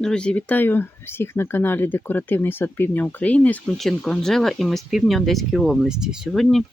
Друзі, вітаю всіх на каналі Декоративний сад Півдня України з Кунченко Анжела і ми з півдня Одеської області. Сьогодні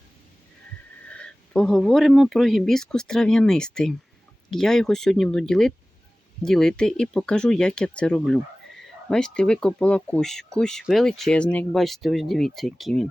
поговоримо про гібіскус трав'янистий. Я його сьогодні буду ділити, і покажу, як я це роблю. Бачите, викопала кущ. Кущ величезний, як бачите, ось дивіться, який він.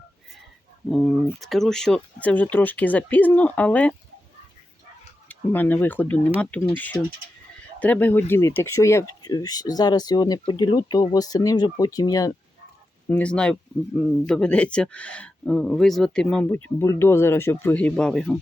Скажу, що це вже трошки запізно, але у мене виходу нема, тому що треба його ділити. Якщо я е, зараз його не поділю, то восени вже потім я не знаю, доведеться е, визвати, мабуть, бульдозера, щоб вигрібав його.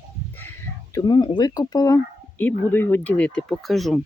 Тому викопала і буду його ділити, покажу.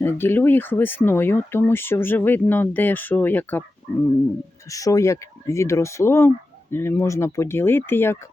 Ділю їх весною, тому що вже видно, де що, яка, що як відросло, е, можна поділити як.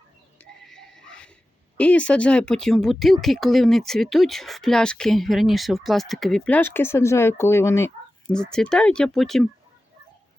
І саджаю потім в бутилки, коли вони цвітуть в пляшки, верніше в пластикові пляшки саджаю, коли вони зацвітають, я потім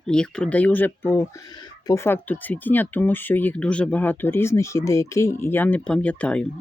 їх продаю вже по, по факту цвітіння, тому що їх дуже багато різних і деякий я не пам'ятаю.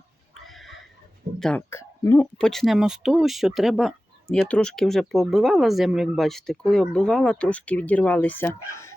Так, ну почнемо з того, що треба. Я трошки вже пооббивала землю, як бачите. Коли оббивала, трошки відірвалися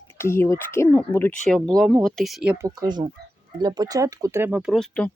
такі гілочки. Ну, будуть ще обламуватись, я покажу. Для початку треба просто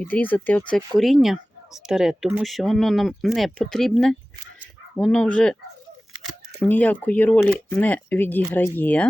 відрізати оце коріння старе, тому що воно нам не потрібне, воно вже ніякої ролі не відіграє,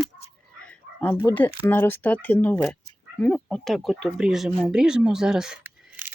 а буде наростати нове. Ну, отак от обріжемо, обріжемо. Зараз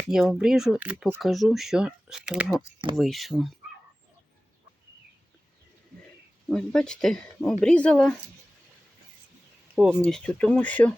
я обріжу і покажу, що з того вийшло. Ось бачите, обрізала повністю, тому що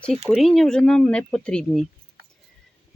ці коріння вже нам не потрібні.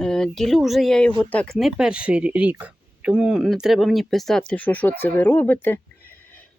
Е, Ділю вже я його так не перший рік, тому не треба мені писати, що що це ви робите,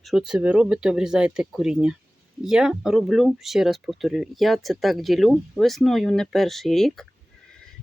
що це ви робите, обрізаєте коріння. Я роблю, ще раз повторюю, я це так ділю весною не перший рік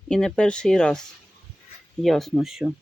і не перший раз. Ясно, що.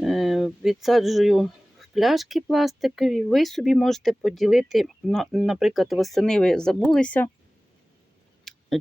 Е, Відсаджую в пляшки пластикові, ви собі можете поділити, наприклад, восени ви забулися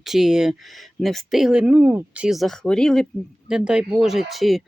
чи не встигли, ну, чи захворіли, не дай Боже, чи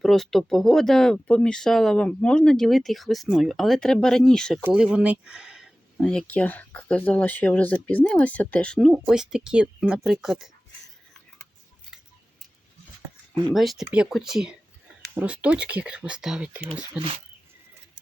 просто погода помішала вам. Можна ділити їх весною, але треба раніше, коли вони, як я казала, що я вже запізнилася теж. Ну, ось такі, наприклад, бачите, як оці росточки, як поставити, господи,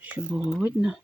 щоб було видно.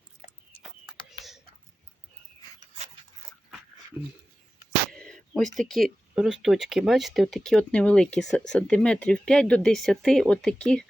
Ось такі росточки, бачите, отакі от невеликі, сантиметрів 5 до 10, отакі,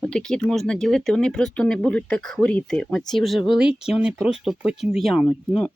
отакі можна ділити, вони просто не будуть так хворіти. Оці вже великі, вони просто потім в'януть. Ну,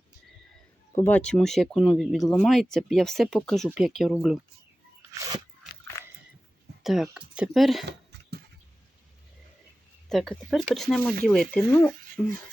побачимо, ще, як воно відламається. Я все покажу, як я роблю. Так, тепер. Так, а тепер почнемо ділити. Ну,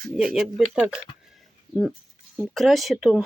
якби так, краще то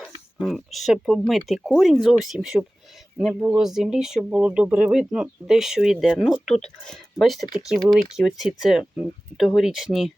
ще побмити корінь зовсім, щоб не було землі, щоб було добре видно, де що йде. Ну, тут, бачите, такі великі оці це тогорічні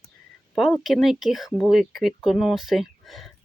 палки, на яких були квітконоси.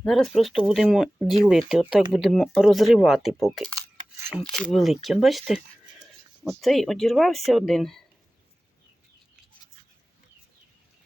Зараз просто будемо ділити. Отак будемо розривати поки. Ці великі. От бачите, оцей одірвався один.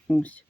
Ось.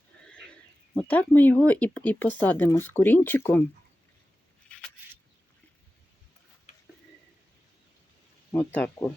Отак ми його і, і посадимо з корінчиком. Отак о.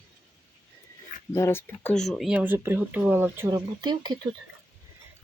Зараз покажу. Я вже приготувала вчора бутилки тут.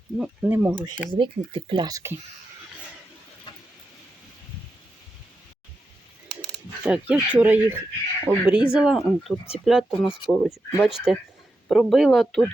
Ну, не можу ще звикнути пляшки. Так, я вчора їх обрізала. О, тут ціплята у нас поруч. Бачите, пробила тут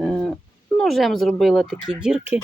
е, ножем зробила такі дірки.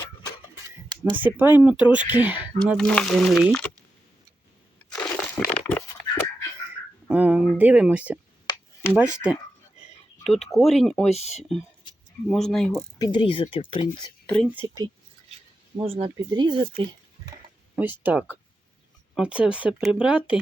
Насипаємо трошки на дно землі. Е, дивимося. Бачите, тут корінь ось, можна його підрізати. В принципі, можна підрізати ось так. Оце все прибрати.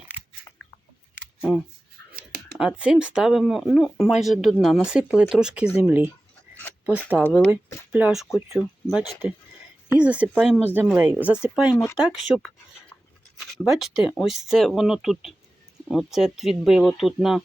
О. А цим ставимо, ну, майже до дна. Насипали трошки землі. Поставили пляшку цю, бачите, і засипаємо землею. Засипаємо так, щоб, бачите, ось це воно тут, оце відбило тут на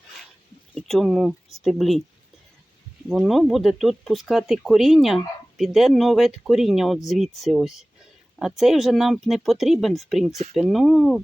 цьому стеблі. Воно буде тут пускати коріння, піде нове коріння от звідси ось. А цей вже нам не потрібен, в принципі. Ну,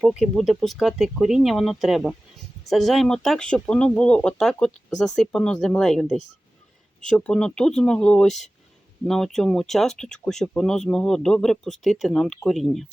поки буде пускати коріння, воно треба. Саджаємо так, щоб воно було отак от засипано землею десь. Щоб воно тут змогло ось на цьому часточку, щоб воно змогло добре пустити нам коріння.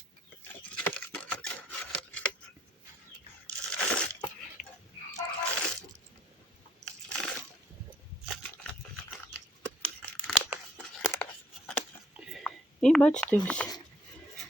І бачите, ось.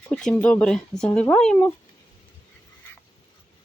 Потім добре заливаємо.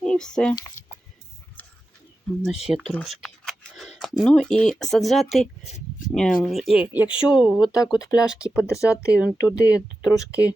І все. Воно ще трошки. Ну і саджати, е, якщо отак от пляшки подержати туди трошки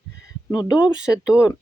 ну, довше, то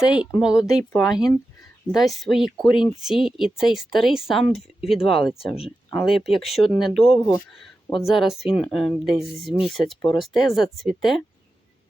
цей молодий пагін дасть свої корінці, і цей старий сам відвалиться вже. Але якщо недовго, от зараз він е, десь місяць поросте, зацвіте,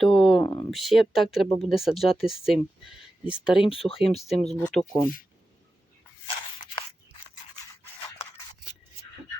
то ще так треба буде саджати з цим, із старим сухим з цим з бутоком.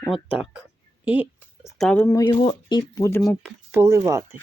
Отак. І ставимо його і будемо поливати.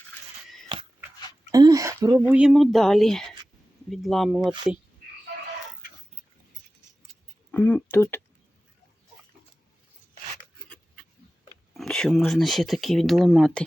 Пробуємо далі відламувати. Ну, тут що можна ще таке відламати?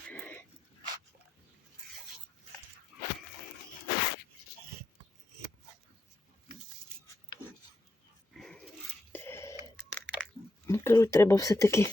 Ну, кажу, треба все-таки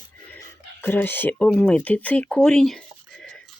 краще обмити цей корінь.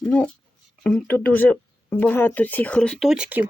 Ну, тут дуже багато цих росточків.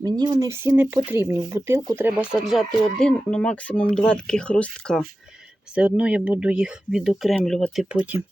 Мені вони всі не потрібні. В бутилку треба саджати один, ну максимум два таких ростка. Все одно я буду їх відокремлювати потім.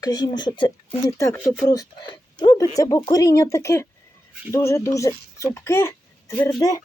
Скажімо, що це не так то просто робиться, бо коріння таке дуже-дуже цупке, тверде.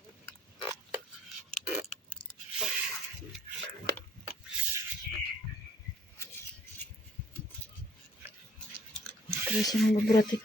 Краще мабуть, брати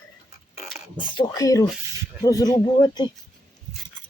сокиру, розрубувати.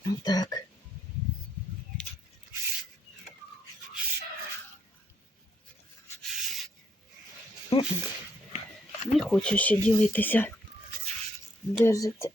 Отак. Хочу ще ділитися. Держиться.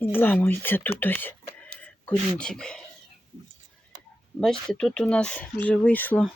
Відламується тут ось корінчик. Бачите, тут у нас вже вийшло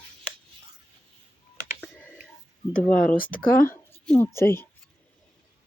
два ростка. Ну, цей,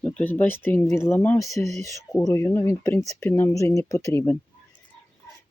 ну, тобто, бачите, він відламався зі шкурою. Ну, він, в принципі, нам вже й не потрібен.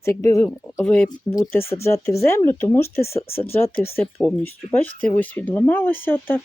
Це якби ви, ви будете саджати в землю, то можете саджати все повністю. Бачите, ось відламалося отак.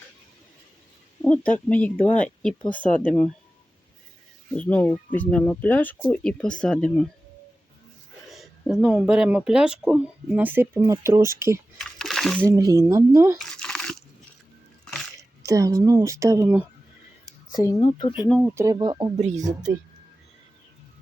Отак ми їх два і посадимо. Знову візьмемо пляшку і посадимо. Знову беремо пляшку, насипемо трошки землі на дно. Так, знову ставимо цей. Ну тут знову треба обрізати.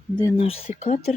Де наш секатор?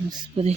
Господи.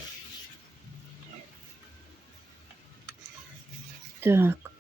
Так.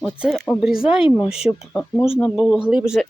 Оце обрізаємо, щоб е, можна було глибше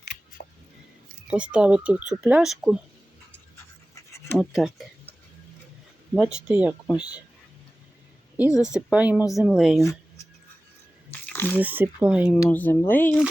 поставити в цю пляшку. Отак. Бачите, як ось. І засипаємо землею. Засипаємо землею.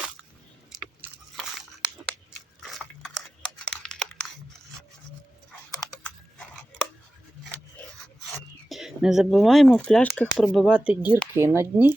Не забуваємо в пляшках пробивати дірки на дні.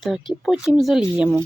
Так, і потім зальємо.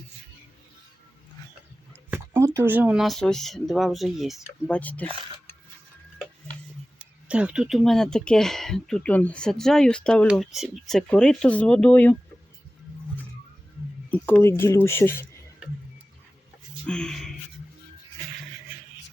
От уже у нас ось два вже є. Бачите? Так, тут у мене таке, тут он саджаю, ставлю це корито з водою. Коли ділю щось.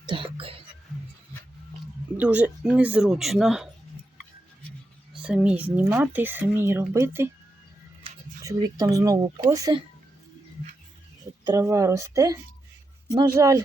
Так. Дуже незручно самі знімати, самі робити. Чоловік там знову коси. Трава росте, на жаль.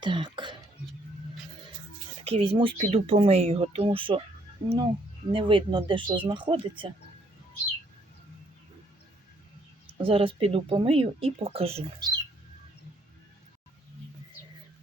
Так. Все-таки візьмусь, піду помию його, тому що ну, не видно, де що знаходиться. Зараз піду помию і покажу.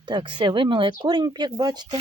Так, все, вимила корінь, як бачите.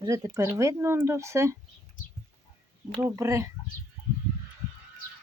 Вже тепер видно воно все. Добре.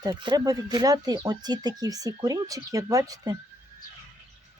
Так, треба відділяти оці такі всі корінчики, як бачите.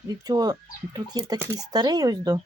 Від цього тут є такий старий ось до.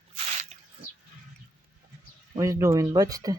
Ось до він, бачите?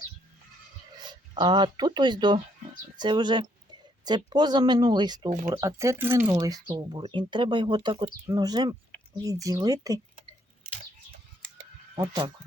А тут ось до, це вже це позаминулий стовбур, а це минулий стовбур. І треба його так от ножем відділити. Отак от.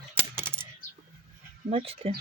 Бачите?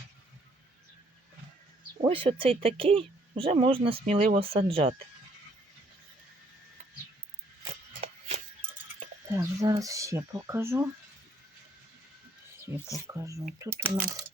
Ось оцей такий вже можна сміливо саджати. Так, зараз ще покажу. Ще покажу. Тут у нас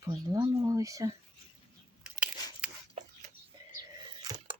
позламувалися.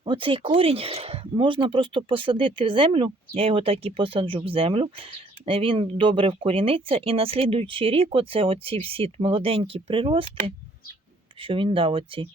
Оцей корінь можна просто посадити в землю. Я його так і посаджу в землю. Він добре вкоріниться. І на слідуючий рік оце оці всі молоденькі прирости, що він дав оці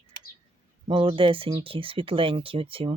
молодесенькі, світленькі оці.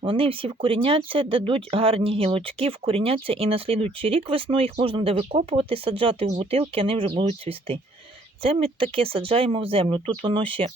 Вони всі вкоріняться, дадуть гарні гілочки, вкоріняться, і на слідуючий рік весною їх можна буде викопувати, саджати в бутилки, вони вже будуть цвісти. Це ми таке саджаємо в землю. Тут воно ще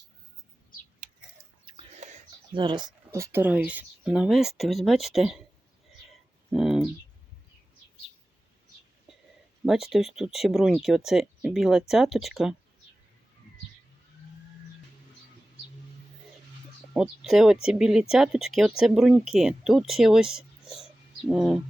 зараз постараюсь навести. Ось бачите. е, Бачите, ось тут ще бруньки. Оце біла цяточка. Оце оці білі цяточки, оце бруньки. Тут ще ось е,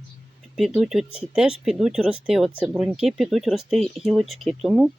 підуть оці, теж підуть рости. Оце бруньки, підуть рости гілочки. Тому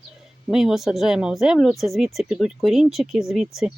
ми його саджаємо в землю. Це звідси підуть корінчики, звідси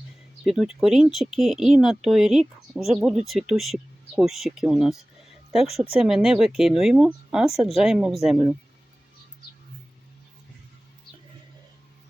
підуть корінчики, і на той рік вже будуть цвітущі кущики у нас. Так що це ми не викидуємо, а саджаємо в землю.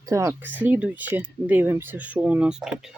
Так, слідуючи, дивимося, що у нас тут.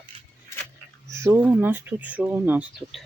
Що у нас тут, що у нас тут?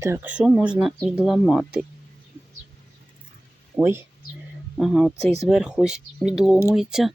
Так, що можна відламати? Ой, ага, оцей зверху ось відломується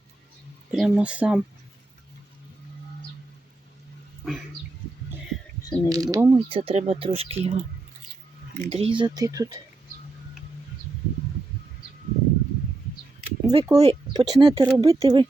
прямо сам. Ще не відломується, треба трошки його відрізати тут. Ви коли почнете робити, ви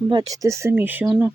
бачите самі, що воно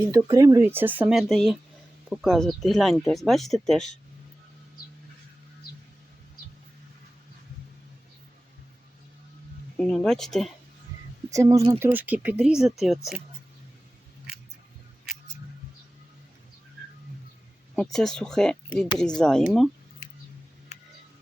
відокремлюється, саме дає показувати. Гляньте, бачите теж. Ну, бачите, це можна трошки підрізати оце. Оце сухе відрізаємо.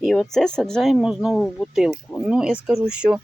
І оце саджаємо знову в бутилку. Ну, я скажу, що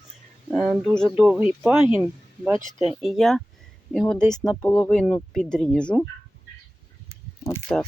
е, дуже довгий пагін, бачите, і я його десь наполовину підріжу. Отак.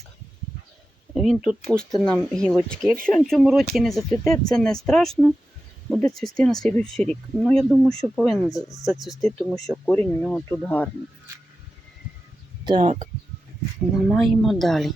Він тут пустить нам гілочки. Якщо він в цьому році не зацвіте, це не страшно, буде цвісти на слідуючий рік. Ну, я думаю, що повинен за- зацвісти, тому що корінь у нього тут гарний. Так, ламаємо далі.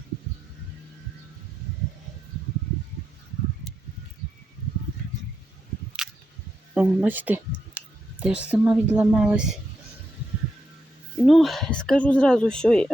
О, бачите, теж сама відламалась. Ну, скажу зразу, що е,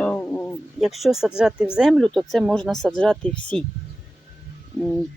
якщо саджати в землю, то це можна саджати всі.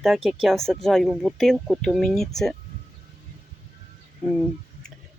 Так як я саджаю в бутилку, то мені це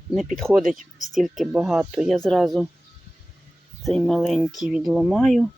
не підходить стільки багато. Я зразу цей маленький відламаю.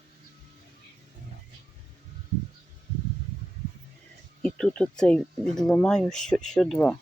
І тут оцей відламаю що, що два.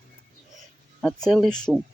А це лишу.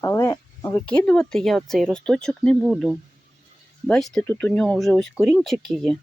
Але викидувати я цей росточок не буду. Бачите, тут у нього вже ось корінчики є.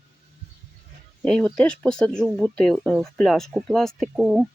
Я його теж посаджу в бутил, е, в пляшку пластикову.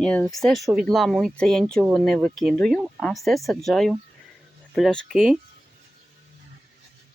Е, Все, що відламується, я нічого не викидаю, а все саджаю в пляшки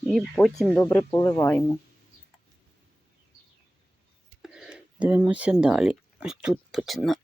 і потім добре поливаємо. Дивимося далі. Ось тут починаю.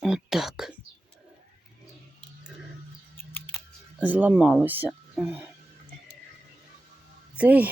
Отак. Зламалося. Цей,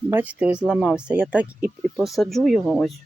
бачите, ось зламався. Я так і, і посаджу його ось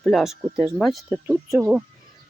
в пляшку теж. Бачите, тут цього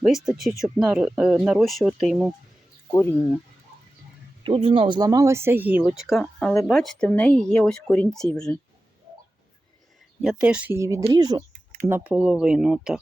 вистачить, щоб е, нарощувати йому коріння. Тут знов зламалася гілочка, але бачите, в неї є ось корінці вже. Я теж її відріжу наполовину, отак.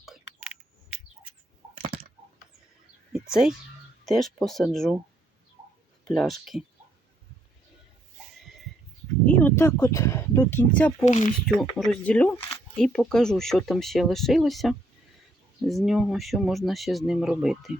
І цей теж посаджу пляшки. І отак от до кінця повністю розділю і покажу, що там ще лишилося з нього, що можна ще з ним робити.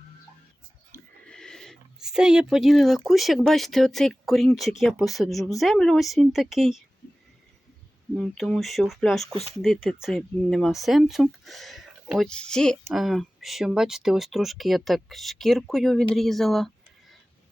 Все, я поділила кущ, як бачите, оцей корінчик я посаджу в землю, ось він такий. Ну, Тому що в пляшку садити це нема сенсу. Ось ці, що бачите, ось трошки я так шкіркою відрізала.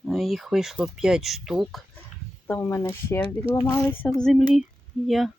Їх вийшло 5 штук. Там у мене ще відламалися в землі. Я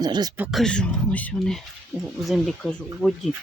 зараз покажу. Ось вони в землі кажу, в воді.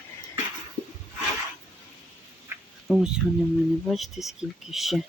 Ось вони в мене, бачите, скільки ще.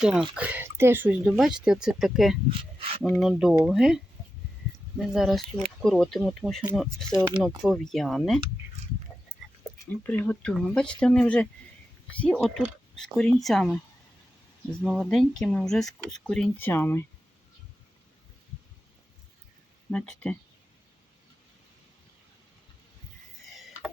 Так, теж ось добачите, оце таке воно довге. Ми зараз його вкоротимо, тому що воно все одно пов'яне. І приготуємо. Бачите, вони вже всі отут з корінцями. З молоденькими вже з, з корінцями. Бачите?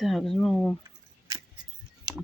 Так, знову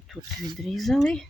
тут відрізали.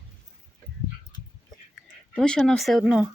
Тому що воно все одно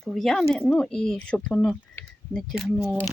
пов'яне, ну і щоб воно не тягнуло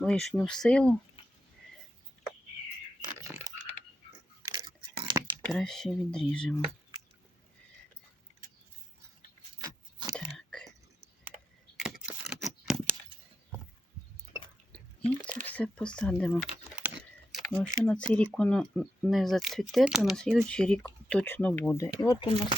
лишню силу. Краще відріжемо. Так. І це все посадимо. Якщо на цей рік воно не зацвіте, то на слідуючий рік точно буде. І от у нас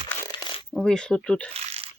вийшло тут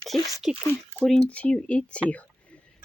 цих скільки корінців і цих.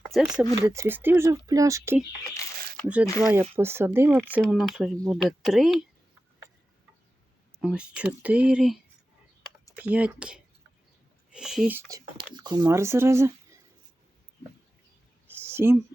Це все буде цвісти вже в пляшки. Вже два я посадила. Це у нас ось буде три. Ось чотири, п'ять, шість. Комар зараза. Сім,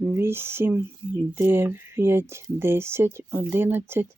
вісім, дев'ять, десять, одинадцять,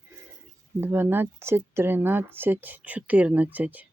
дванадцять, тринадцять, чотирнадцять.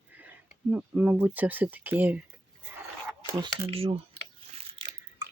Ну, мабуть, це все-таки я посаджу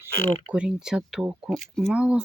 цього корінця току мало.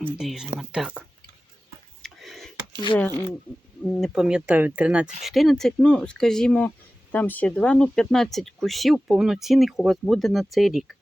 Ріжемо так. Вже не пам'ятаю 13-14, ну, скажімо, там ще 2, ну, 15 кущів повноцінних у вас буде на цей рік.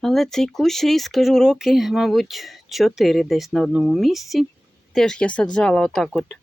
Але цей кущ ріс, скажу, роки, мабуть, 4 десь на одному місці. Теж я саджала отак от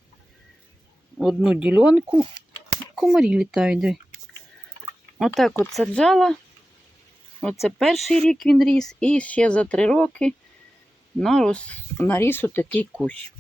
одну ділянку. Комарі літають. диви. Отак от саджала. Оце перший рік він ріс, і ще за три роки нарос, наріс отакий кущ.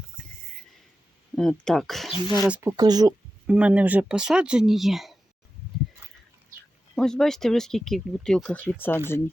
Е, Так, зараз покажу. У мене вже посаджені є. Ось бачите, вже скільки в бутилках відсаджені.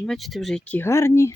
Бачите, вже які гарні.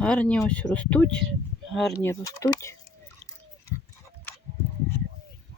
Гарні ось ростуть, гарні ростуть.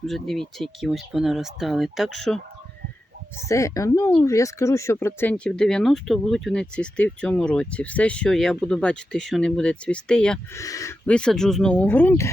Вже дивіться, які ось понаростали. Так що все, ну, я скажу, що процентів 90 будуть вони цвісти в цьому році. Все, що я буду бачити, що не буде цвісти, я висаджу знову ґрунт,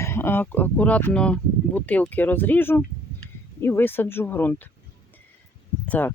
акуратно бутилки розріжу і висаджу ґрунт. Так.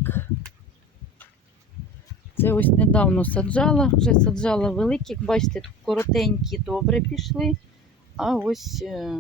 Це ось недавно саджала, вже саджала великих, бачите, тут коротенькі добре пішли, а ось е,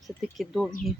все-таки довгі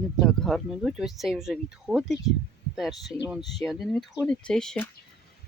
не так гарно йдуть. Ось цей вже відходить. Перший, он ще один відходить, цей ще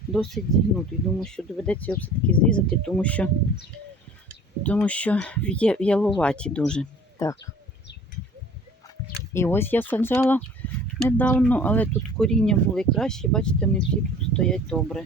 досить зігнутий. Думаю, що доведеться його все-таки зрізати, тому що, тому що в'я- дуже. Так. І ось я саджала недавно, але тут коріння були кращі, бачите, не всі тут стоять добре.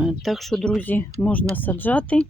Е, Так що, друзі, можна саджати,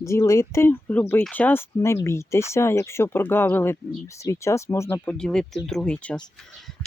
ділити в будь-який час, не бійтеся. Якщо прогавили свій час, можна поділити в другий час.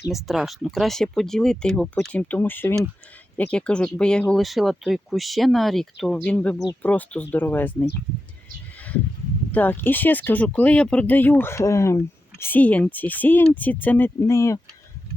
Не страшно. Краще поділити його потім, тому що він, як я кажу, якби я його лишила той ще на рік, то він би був просто здоровезний. Так, і ще скажу, коли я продаю е, сіянці, сіянці це не, не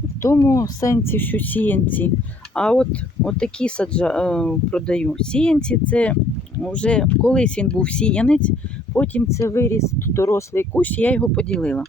в тому сенсі, що сіянці, а от, от такі саджа, е, продаю. Сіянці це вже колись він був сіянець, потім це виріс дорослий кущ, я його поділила.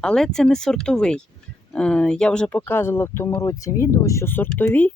Але це не сортовий. Е, я вже показувала в тому році відео, що сортові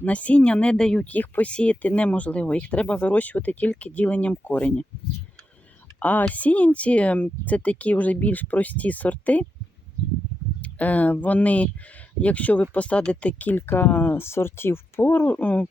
насіння не дають, їх посіяти неможливо. Їх треба вирощувати тільки діленням кореня. А сіянці ем, це такі вже більш прості сорти. Е, Вони, якщо ви посадите кілька сортів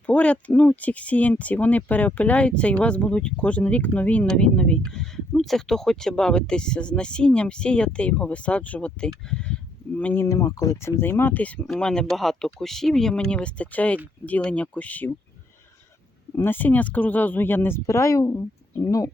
поряд, ну, цих сіянців, вони переопиляються і у вас будуть кожен рік нові, нові, нові. Ну, це хто хоче бавитись з насінням, сіяти його, висаджувати. Мені нема коли цим займатися. У мене багато кущів є, мені вистачає ділення кущів. Насіння, скажу зразу, я не збираю. Ну,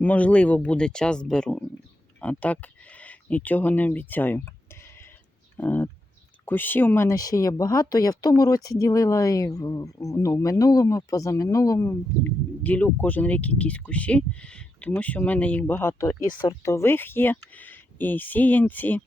можливо, буде час зберу, а так нічого не обіцяю. Е, Кущів у мене ще є багато. Я в тому році ділила і ну, в минулому, позаминулому. Ділю кожен рік якісь кущі, тому що в мене їх багато і сортових є, і сіянці.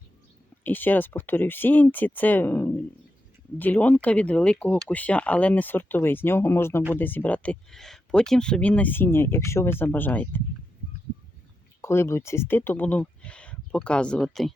І ще раз повторюю, сіянці це е, ділянка від великого куща, але не сортовий. З нього можна буде зібрати потім собі насіння, якщо ви забажаєте. Коли будуть цвісти, то буду показувати.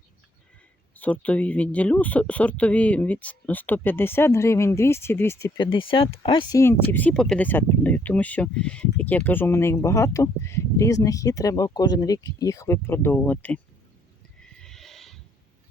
Сортові відділю, сортові від 150 гривень, 200, 250, а сіянці всі по 50 продаю, тому що, як я кажу, у мене їх багато різних і треба кожен рік їх випродовувати.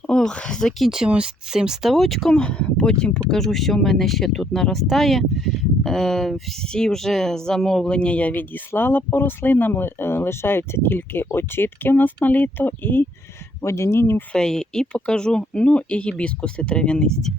Ох, закінчимо з цим ставочком, потім покажу, що в мене ще тут наростає. Е, всі вже замовлення я відіслала по рослинам, е, лишаються тільки очітки у нас на літо і водяні німфеї. І покажу, ну і гібіскуси трав'янисті.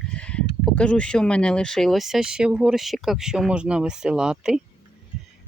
Покажу, що в мене лишилося ще в горщиках, що можна висилати.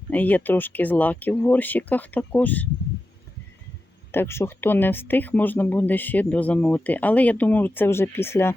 Є трошки злаків в горщиках також. Так що, хто не встиг, можна буде ще дозамовити. Але я думаю, це вже після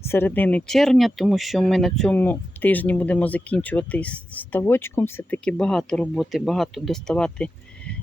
середини червня, тому що ми на цьому тижні будемо закінчувати із ставочком. Все-таки багато роботи, багато доставати,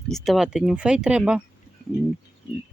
діставати німфей треба,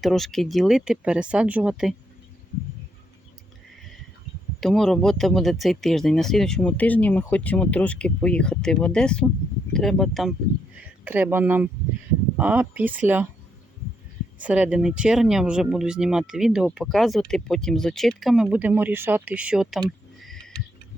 трошки ділити, пересаджувати. Тому робота буде цей тиждень. На слідчому тижні ми хочемо трошки поїхати в Одесу. Треба там, треба нам. А після середини червня вже буду знімати відео, показувати. Потім з очітками будемо рішати, що там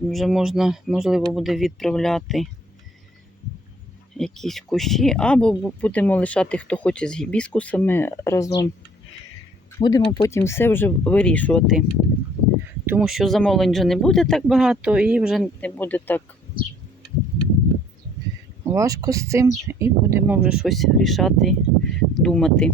вже можна, можливо, буде відправляти якісь кущі, або будемо лишати, хто хоче з гібіскусами разом. Будемо потім все вже вирішувати. Тому що замовлень вже не буде так багато і вже не буде так важко з цим. І будемо вже щось рішати, думати.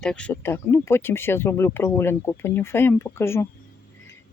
Так що так. Ну, потім ще зроблю прогулянку по нюфеям, покажу,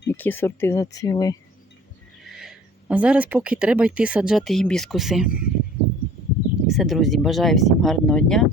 які сорти зацвіли. А зараз поки треба йти саджати гібіскуси. Все, друзі, бажаю всім гарного дня.